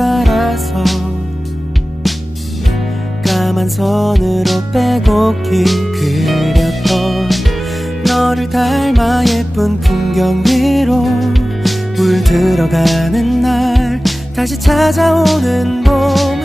말아서 까만 선으로 빼곡히 그렸던 너를 닮아 예쁜 풍경 위로 물 들어가는 날 다시 찾아오는 봄.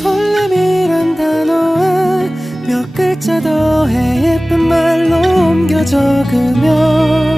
설렘이란 단어에 몇 글자 더해 예쁜 말로 옮겨 적으면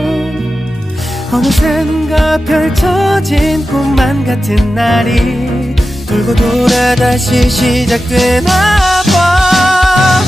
어느새 눈가 펼쳐진 꿈만 같은 날이 돌고 돌아 다시 시작되나 봐.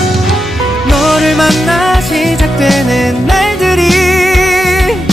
너를 만나 시작되는 날들이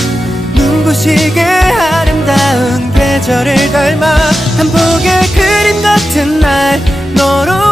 눈부시게 아름다운 계절을 닮아 한 폭의 그림 같은 날 너로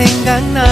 생각나.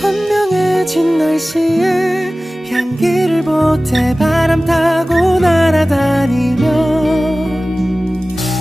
선명해진 날씨에 향기를 보태 바람 타고 날아다니며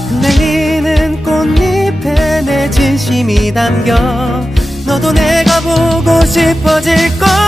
흩날리는 꽃잎에 내 진심이 담겨 너도 내가 보고 싶어질 거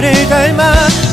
계절을 닮아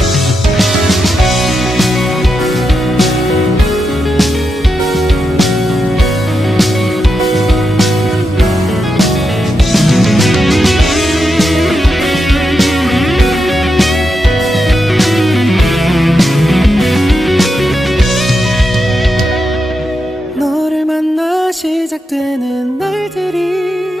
날들이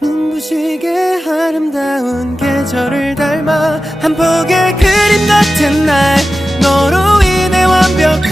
눈부시게 아름다운 계절을 닮아 한 폭의 그림 같은 날 너로 인해 완벽한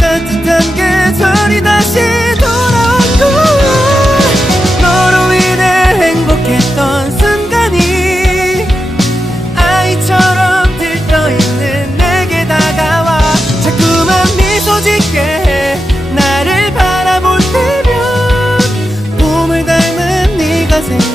따뜻한 계절이 다시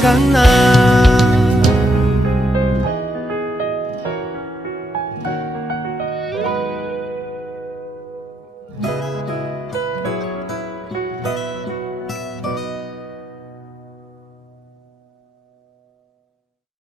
바라